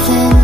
something.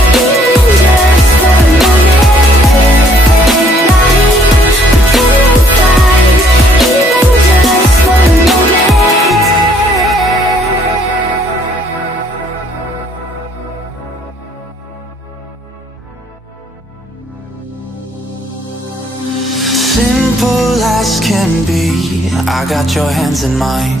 Simple as can be. I got your hands in mine.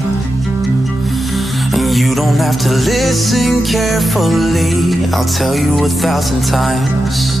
And you don't have to listen carefully. I'll tell you a thousand times.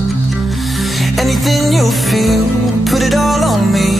Anything you feel, put it all on me.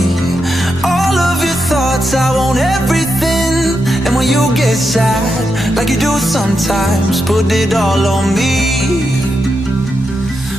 All of your thoughts, I want everything. And when you get sad, like you do sometimes Put it all on me.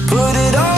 Put it all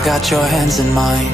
I got your hands in mine.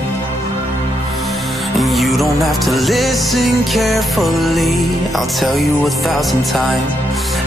And you don't have to listen carefully. I'll tell you a thousand times.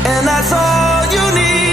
And that's all you need.